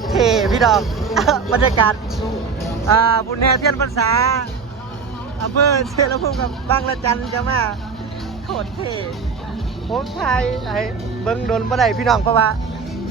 ตรเท่พี่ดอก บรรยากาศอ่าบุญแห่เทียนพรรษาอำเภอเชลภูมิกับบางละจันจะมาโคตรเท่ผมไทยไอ้เบิ้งโดนบ่ได้พี่น้องเพราะว่า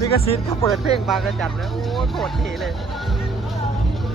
ลิขสิทธิ์เขาเปิดเพลงบางละจันนะโอ้โคตรเท่เลย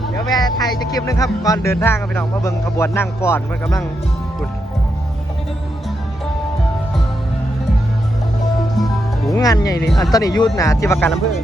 เดี๋ยวแม่ไทยจะคลิปนึงครับก่อนเดินทางครับพี่น้องมาเบิ่งขบวนนั่งก่อนมันกำลังขุดโหงานใหญ่นี่อันตอนนี้ยูดนะที่ว่าการอำเภอ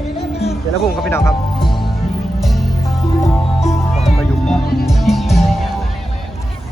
เดี๋ยวระบุครับพี่น้องครับประยุกต์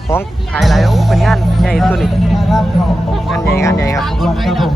ของขายอะไรโอ้เป็นงานใหญ่สุดนี่งานใหญ่งานใหญ่ครับ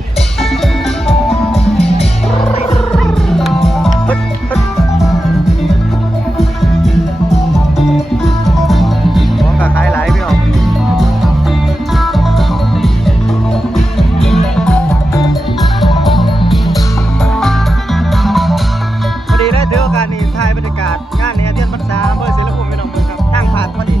าสนี้ถ่ายบรรยากาศงานในอาเทียนพรรษาอำเภอศิลปุมพี่น้องมืองครับทางผ่านพอดีอ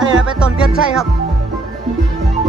ันนี้เป็นต้นเทียนชัยครับ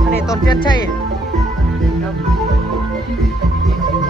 อันนี้ต้นเทียนชัยครับ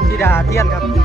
ธิดาเทียนครับ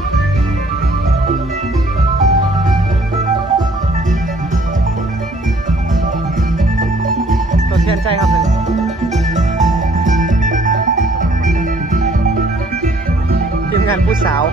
ทีมงาน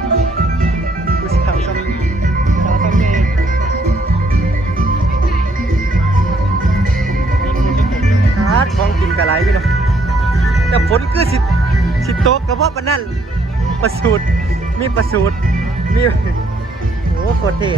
ผู้สาวสาวสามีสาวสามีฮาร์ดของกินกระไรพี่น้องแต่ฝนคือสิสิตกกระเพาะปนั่นประสูตรมีประสูตรมีโอ้โคตรเท่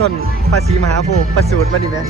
ต้นภาษีมหาโพธิ์ประสูตรมาดิแม่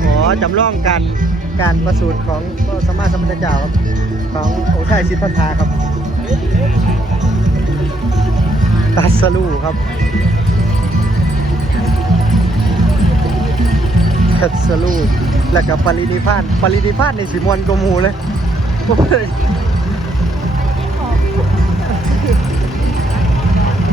หมอจำลองการการประสูติของสมมาสัมพุทธเจ้าครับของโองค์ชายสิทธัตถะครับ ตัสลูครับตัสลูแล้วก็ปรินิพานปรินิพานในสีมวนกมูเลย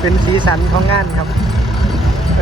เป็นสีสันของงานครับ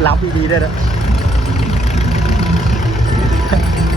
รับดีๆด้วยนะ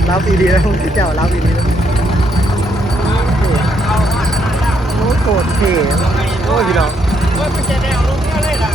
รับดีๆนะมึงเจ้ารับดีๆนะโอ้โกรธเท่โอ้ยพี่น้อง เฮ้ยมันจะได้องเนี่ยเลยล่ะ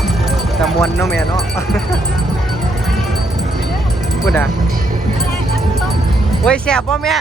ตะมวนเนาะแม่เนาะพูดอะโอ้ยแสบป่ะแม่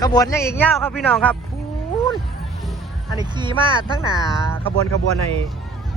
ขบวนยังอีกยาวครับพี่น้องครับพูนอันนี้ขี่มาทั้งหนาขบวนขบวนใน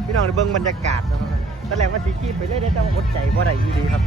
พี่น้องเบิ่งบรรยากาศนะครับตอนแรกว่าสีขีไปเลยได้แต่ว่าอดใจว่าได้อีดีครับ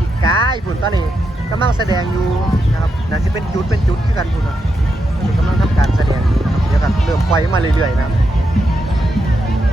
อีกกายพุ่นตอนนี้กำลังแสดงอยู่นะครับน่าจะเป็นจุดเป็นจุดที่กันพุ่นอะ อนนี้กำลังทำการแสดงอยู่นะครับเดี๋ยวกันเริ่มปล่อยมาเรื่อยๆนะครับ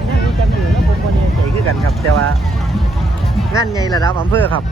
งานนี้จำอยู่แล้วผมวันนี้ใจขึ้นกันครับ แต่ว่างานใหญ่ระดับอำเภอครับ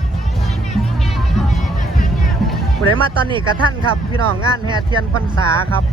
ผู้ใดมาตอนนี้กับท่านครับพี่น้องงานแห่เทียนพรรษาครับ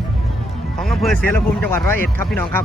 ของอำเภอเสรภูมิจังหวัดร้อยเอ็ดครับพี่น้องครับ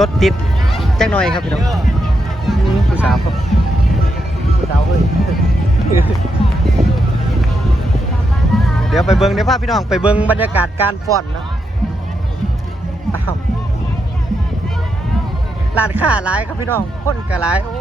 รถติด จักหน่อยครับพี่น้องผู้สาวครับผู้สาวเฮ้ยเดี๋ยวไปเบิ้งเดี๋ยวพาพี่น้องไปเบิ้งบรรยากาศการฟ้อนนะตามร้านค้าหลายครับพี่น้องคนก็หลายโอ้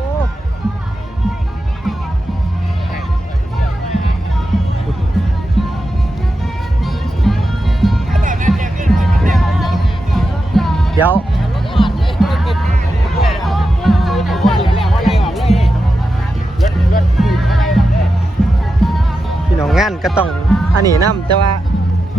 งานก็ต้องอันนี้น้ำแต่ว่า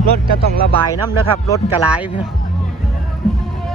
รถก็ต้องระบายน้ำนะครับ รถกระไรพี่น้อง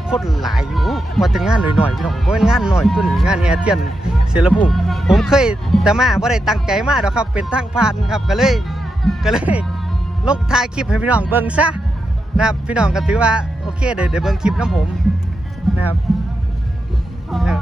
โคตรหลายอยู่พอถึงงานหน่อยๆพี่น้องเพราะงานหน่อยตัวนี้งานแอร์เทียนเสรภูมิผมเคยแต่มาไ่ได้ตั้งใจมาดอกครับ เป็นทางผ่านครับก็เลยก็เลยลงถ่ายคลิปให้พี่น้องเบิ่งซะนะครับพี่น้องก็ถือว่าโอเคเดี๋ยวเดี๋ยวเบิ่งคลิปน้ำผมนะครับขับ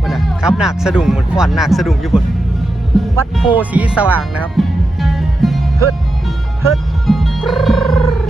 มันนะครับหนักสะดุ้งหมดขวัญหนักสะดุ้งอยู่บน วัดโพสีสว่างนะครับเฮิดเฮิด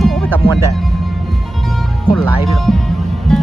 โอ้ไปตำมวนแต่คนหลายพี่น้อง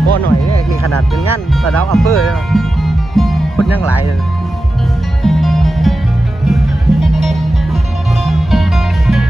บ่หน่อยเนี่ยนี่ขนาดเป็นงานระดับอำเภอเลยคนยังหลายเลย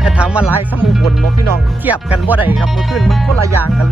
แต่ถามว่าหลายสมุบนบอกพี่น้องเทียบกันบ่ได้ครับเมื่อคืนมันคนละอย่างกัน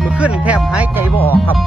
เมื่อคืนแทบหายใจบ่ออกครับ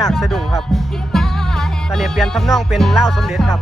นารขับหนักสะดุ้งครับ ตอนนี้เปลี่ยนทำนองเป็นเล่าสมเด็จครับ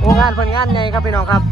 โอ้งานเพิ่นงานใหญ่ครับพี่น้องครับ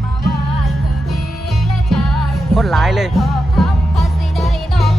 คนหลายเลย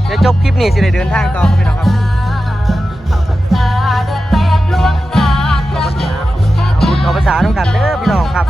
เดี๋ยวจบคลิปนี้สิได้เดินทางต่อครับพี่น้องครับพูดเอภาษาต้องกันเด้อพี่น้องครับ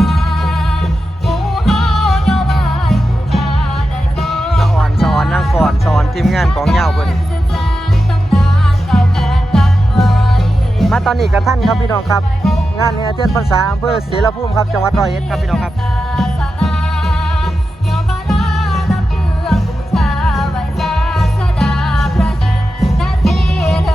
ทีมงานของเงาเพิ่นมาตอนนี้กับท่านครับพี่น้องครับ งานนี้เทียนภาษาอำเภอศรีละพุ่มครับจังหวัดร้อยเอ็ดครับพี่น้องครับ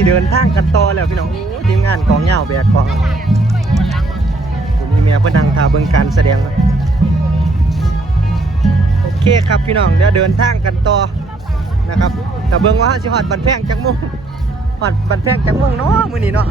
สิเดินทางกันต่อแล้วพี่น้องโอ้ทีมงานกองเหงาแบกกองผมมีเมียเพื่อนังทาเบิ่งการแสดงโอเคครับพี่น้องเดี๋ยวเดินทางกันต่อนะครับแต่เบิ่งว่าเราสิฮอดบันแพงจักโมงหอดบันแพงจักโมงเนาะมื้อนี้เนาะ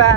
ว่า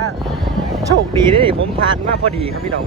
โชคดีได้ผมผ่านมาพอดีครับพี่น้อง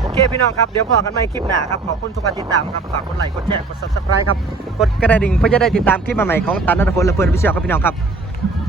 โอเคพี่น้องครับ เดี๋ยวพอกันใหม่คลิปหน้าครับ ขอบคุณทุกการติดตามครับ ฝากกดไลค์กดแชร์กด subscribe ครับ กดกระดิ่งเพื่อจะได้ติดตามคลิปใหม่ๆของตันนัทพลและเพื่อนวิเชียรครับพี่น้องครับ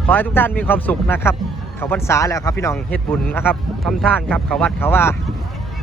ขอให้ทุกท่านมีความสุขนะครับเขาพรรษาแล้วครับพี่น้องเฮ็ดบุญนะครับทำท่านครับเขาวัดเขาว่า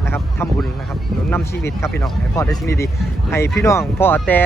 นะครับทำบุญนะครับหนุนนำชีวิตครับพี่น้องให้พ่อได้สิ่งดีๆให้พี่น้องพ่อแต่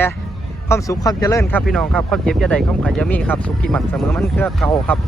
ความสุขความเจริญครับพี่น้องครับความเจ็บจะได้ความขายามีครับสุขีมันเสมอมันเครือเก่าครับ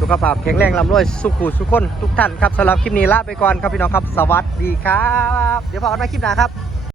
สุขภาพแข็งแรงลำรวยสุขุสุขคนทุกท่านครับสำหรับคลิปนี้ลาไปก่อนครับพี่น้องครับ สวัสดีครับ เดี๋ยวพอกันใหม่คลิปหน้าครับ